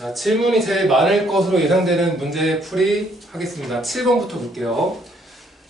자, 질문이 제일 많을 것으로 예상되는 문제 풀이 하겠습니다. 7번부터 볼게요.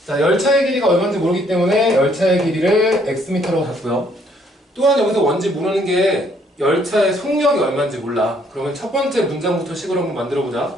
자, 열차의 길이가 얼마인지 모르기 때문에 열차의 길이를 xm라고 잡고요. 또한 여기서 뭔지 모르는 게 열차의 속력이 얼마인지 몰라. 그러면 첫 번째 문장부터 식으로 한번 만들어 보자.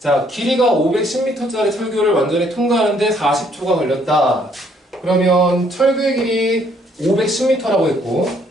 자, 길이가 510m짜리 철교를 완전히 통과하는데 40초가 걸렸다. 그러면 철교의 길이 510m라고 했고, 그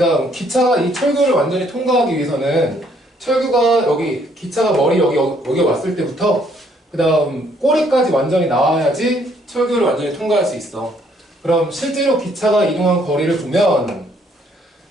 다음 기차가 이 철교를 완전히 통과하기 위해서는 철교가 여기 기차가 머리 여기 여기 왔을 때부터 그 다음 꼬리까지 완전히 나와야지 철교를 완전히 통과할 수 있어. 그럼 실제로 기차가 이동한 거리를 보면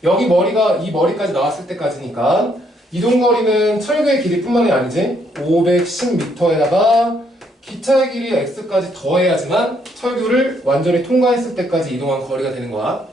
여기 머리가 이 머리까지 나왔을 때까지니까 이동 거리는 철교의 길이뿐만이 아니지 510m에다가 기차의 길이 x까지 더해야지만 철교를 완전히 통과했을 때까지 이동한 거리가 되는 거야.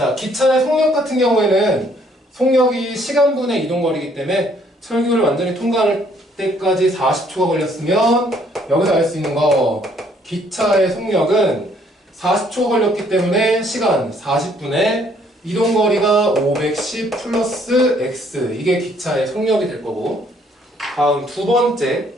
자, 기차의 속력 같은 경우에는 속력이 시간분의 이동거리이기 때문에 철교를 완전히 통과할 때까지 40초가 걸렸으면 여기서 알 수 있는 거 기차의 속력은 40초 걸렸기 때문에 시간 40분에 이동거리가 510 플러스 x. 이게 기차의 속력이 될 거고. 다음 두 번째.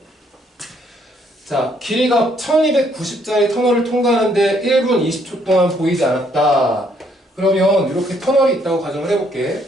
자 길이가 1290짜리 터널을 통과하는데 1분 20초 동안 보이지 않았다 그러면 이렇게 터널이 있다고 가정을 해볼게.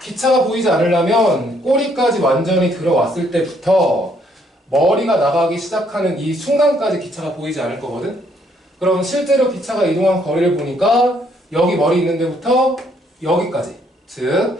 기차가 보이지 않으려면 꼬리까지 완전히 들어왔을 때부터 머리가 나가기 시작하는 이 순간까지 기차가 보이지 않을 거거든? 그럼 실제로 기차가 이동한 거리를 보니까 여기 머리 있는 데부터 여기까지. 즉,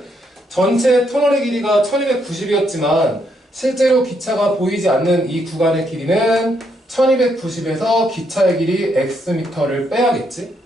전체 터널의 길이가 1290이었지만 실제로 기차가 보이지 않는 이 구간의 길이는 1290에서 기차의 길이 xm를 빼야겠지?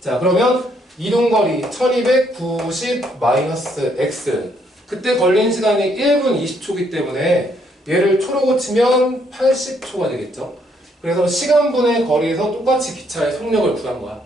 자, 그러면 이동거리 1290 마이너스 x. 그때 걸린 시간이 1분 20초이기 때문에 얘를 초로 고치면 80초가 되겠죠? 그래서 시간분의 거리에서 똑같이 기차의 속력을 구한 거야.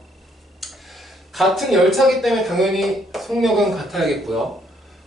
같은 열차기 때문에 당연히 속력은 같아야겠고요.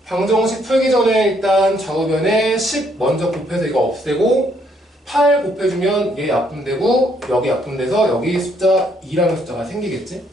방정식 풀기 전에 일단 좌우변에 10 먼저 곱해서 이거 없애고 8 곱해주면 얘 약분되고 여기 약분돼서 여기 숫자 2라는 숫자가 생기겠지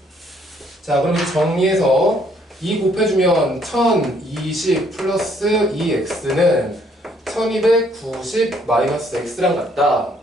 자, 그럼 정리해서 2 곱해주면 1020 플러스 2x는 1290 마이너스 x랑 같다.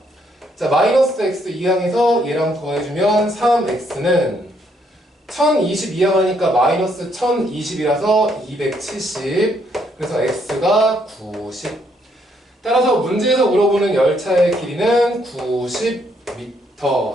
자, 마이너스 x 이항에서 얘랑 더해주면 3x는 1020 이항하니까 마이너스 1020이라서 270 그래서 x가 90 따라서 문제에서 물어보는 열차의 길이는 90m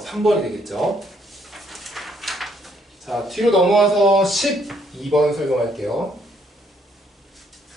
3번이 되겠죠. 자, 뒤로 넘어와서 12번 설명할게요.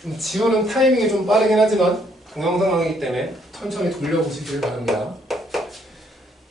좀 지우는 타이밍이 좀 빠르긴 하지만 동영상이기 때문에 천천히 돌려보시길 바랍니다.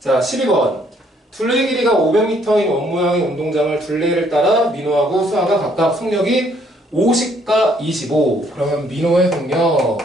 자, 12번. 둘레 길이가 500m인 원모양의 운동장을 둘레를 따라 민호하고 수아가 각각 속력이 50과 25. 그러면 민호의 속력,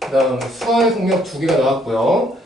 그 다음 수아의 속력 두 개가 나왔고요.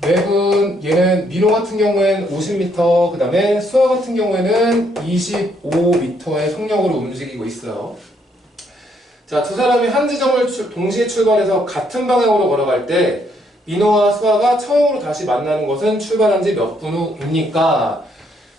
맵은 얘는 민호 같은 경우에는 50m, 그 다음에 수아 같은 경우에는 25m의 속력으로 움직이고 있어요. 자, 두 사람이 한 지점을 출- 동시에 출발해서 같은 방향으로 걸어갈 때 민호와 수아가 처음으로 다시 만나는 것은 출발한 지 몇 분 후입니까?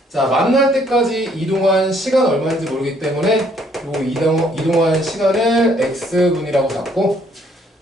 자, 만날 때까지 이동한 시간 얼마인지 모르기 때문에 요 이동, 이동한 시간을 x분이라고 잡고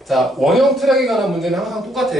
자, 원형 트랙에 관한 문제는 항상 똑같아.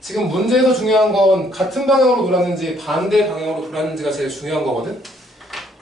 지금 문제에서 중요한 건 같은 방향으로 돌았는지 반대 방향으로 돌았는지가 제일 중요한 거거든.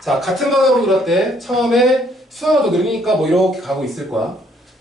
자, 같은 방향으로 돌았대. 처음에 수화가 더 느리니까 뭐 이렇게 가고 있을 거야.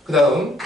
그 다음,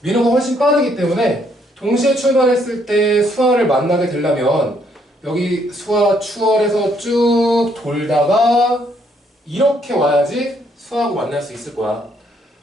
민호가 훨씬 빠르기 때문에 동시에 출발했을 때 수화를 만나게 되려면 여기 수화 추월해서 쭉 돌다가 이렇게 와야지 수화하고 만날 수 있을 거야.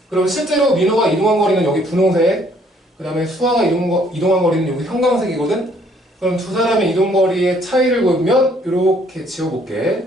그럼 실제로 민호가 이동한 거리는 여기 분홍색, 그 다음에 수화가 이동, 거- 이동한 거리는 여기 형광색이거든? 그럼 두 사람의 이동 거리의 차이를 보면 이렇게 지워볼게.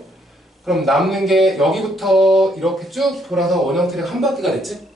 그럼 남는 게 여기부터 이렇게 쭉 돌아서 원형 트랙 한 바퀴가 됐지?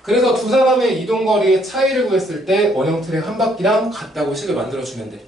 그래서 두 사람의 이동 거리의 차이를 구했을 때 원형 트랙 한 바퀴랑 같다고 식을 만들어주면 돼.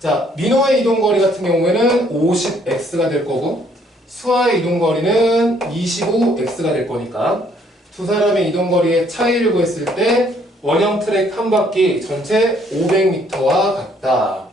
자, 민호의 이동 거리 같은 경우에는 50x가 될 거고, 수아의 이동 거리는 25x가 될 거니까 두 사람의 이동 거리의 차이를 구했을 때 원형 트랙 한 바퀴 전체 500m와 같다.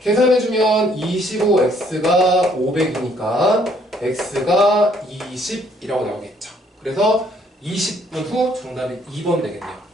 계산해주면 25x가 500이니까 x가 20이라고 나오겠죠. 그래서 20분 후 정답이 2번 되겠네요.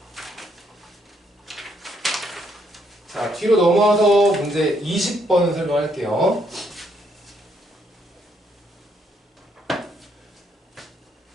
자, 뒤로 넘어와서 문제 20번을 설명할게요.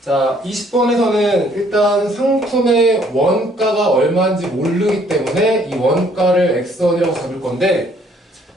자, 20번에서는 일단 상품의 원가가 얼마인지 모르기 때문에 이 원가를 X원이라고 잡을 건데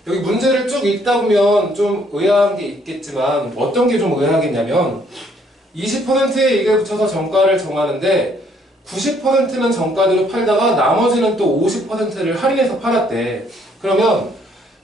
여기 문제를 쭉 읽다 보면 좀 의아한 게 있겠지만 어떤 게 좀 의아하겠냐면 20%의 이익을 붙여서 정가를 정하는데 90%는 정가대로 팔다가 나머지는 또 50%를 할인해서 팔았대. 그러면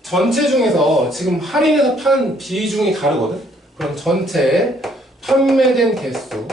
전체 중에서 지금 할인해서 판 비중이 다르거든? 그럼 전체 판매된 개수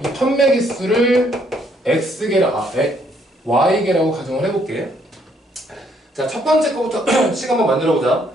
이 판매 개수를 X개라, 아, 에, Y개라고 가정을 해볼게. 자, 첫 번째 거부터 식 한번 만들어보자.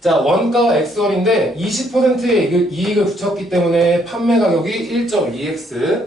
자, 원가가 X1인데 20%의 이익을, 이익을 붙였기 때문에 판매 가격이 1.2X.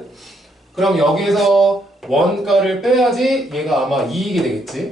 그럼 여기에서 원가를 빼야지 얘가 아마 이익이 되겠지.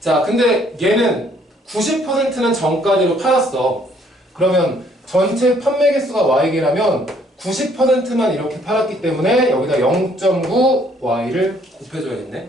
자, 근데 얘는 90%는 정가대로 팔았어. 그러면 전체 판매 개수가 Y개라면 90%만 이렇게 팔았기 때문에 여기다 0.9Y를 곱해줘야겠네.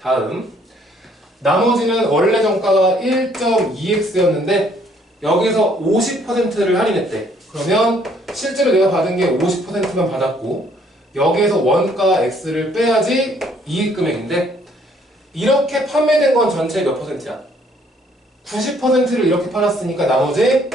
다음. 나머지는 원래 정가가 1.2x였는데 여기서 50%를 할인했대. 그러면 실제로 내가 받은 게 50%만 받았고 여기에서 원가 x를 빼야지 이익 금액인데 이렇게 판매된 건 전체 몇 퍼센트야? 90%를 이렇게 팔았으니까 나머지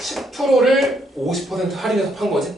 10%를 50% 할인해서 판 거지.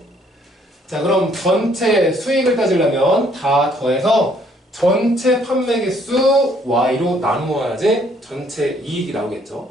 자, 그럼 전체 수익을 따지려면 다 더해서 전체 판매 개수 Y로 나누어야지 전체 이익이 나오겠죠.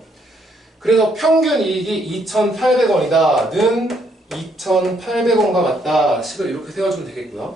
그래서 평균 이익이 2,800원이다. 는 2,800원과 같다. 식을 이렇게 세워주면 되겠고요.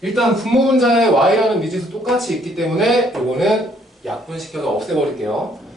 일단 분모 분자에 Y라는 미지수 똑같이 있기 때문에 요거는 약분시켜서 없애버릴게요.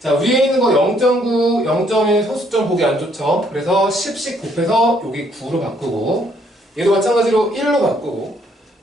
자, 위에 있는 거 0.9, 0.1 소수점 보기 안 좋죠? 그래서 10씩 곱해서 여기 9로 바꾸고 얘도 마찬가지로 1로 바꾸고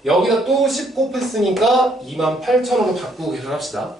여기다 또 10 곱했으니까 28,000원으로 바꾸고 계산합시다.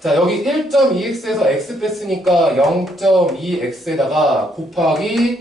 자, 여기 1.2x에서 x 뺐으니까 0.2x에다가 곱하기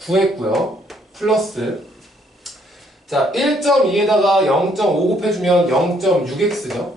9 했고요. 플러스 자, 1.2에다가 0.5 곱해주면 0.6x죠.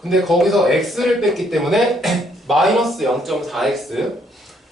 근데 거기서 x를 뺐기 때문에 마이너스 0.4x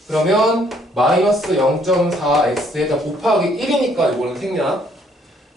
그러면 마이너스 0.4x에다 곱하기 1이니까 이거는 생략.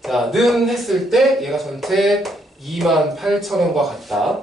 자, 는 했을 때 얘가 전체 28,000원과 같다.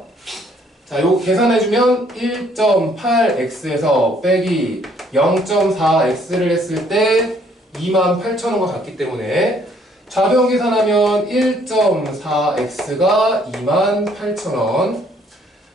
자, 요거 계산해주면 1.8x에서 빼기 0.4x를 했을 때 28,000원과 같기 때문에 좌변 계산하면 1.4x가 28,000원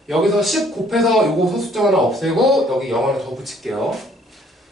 여기서 10 곱해서 요거 소수점 하나 없애고 여기 0 하나 더 붙일게요.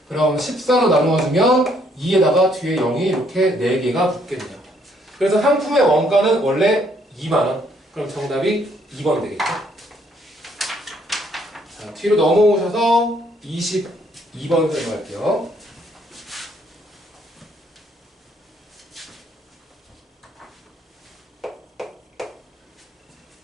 그럼 14로 나누어주면 2에다가 뒤에 0이 이렇게 4개가 붙겠네요. 그래서 상품의 원가는 원래 2만원. 그럼 정답이 2번 되겠죠? 자, 뒤로 넘어오셔서 22번 설명할게요.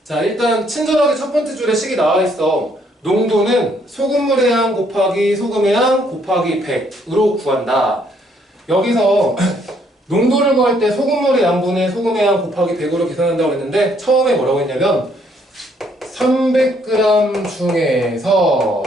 자, 일단 친절하게 첫 번째 줄에 식이 나와 있어. 농도는 소금물의 양 곱하기 소금의 양 곱하기 100으로 구한다. 여기서 농도를 구할 때 소금물의 양분의 소금의 양 곱하기 100으로 계산한다고 했는데 처음에 뭐라고 했냐면 300g 중에서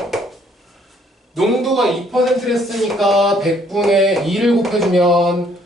농도가 2%를 했으니까 100분의 2를 곱해주면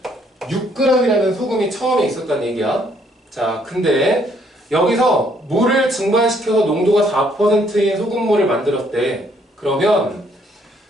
6g이라는 소금이 처음에 있었단 얘기야. 자, 근데 여기서 물을 증발시켜서 농도가 4%인 소금물을 만들었대. 그러면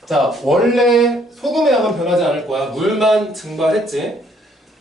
자, 원래 소금의 양은 변하지 않을 거야. 물만 증발했지.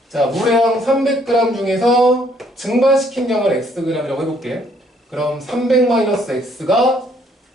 자, 물의 양 300g 중에서 증발시킨 양을 xg이라고 해볼게. 그럼 300-x가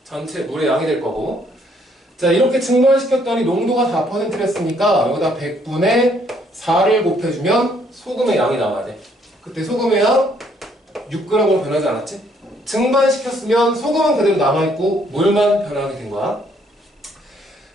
전체 물의 양이 될 거고. 자, 이렇게 증발시켰더니 농도가 4%를 했으니까 여기다 100분의 4를 곱해주면 소금의 양이 나와야 돼. 그때 소금의 양 6g으로 변하지 않았지? 증발시켰으면 소금은 그대로 남아있고 물만 변하게 된 거야.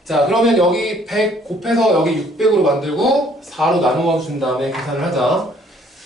자 그러면 여기 100 곱해서 여기 600으로 만들고 4로 나누어 준 다음에 계산을 하자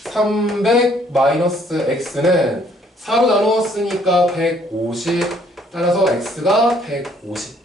300 마이너스 x는 4로 나누었으니까 150 따라서 x가 150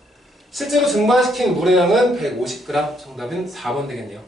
실제로 증발시킨 물의 양은 150g. 정답은 4번 되겠네요.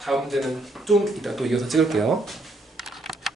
다음 문제는 좀 이따 또 이어서 찍을게요.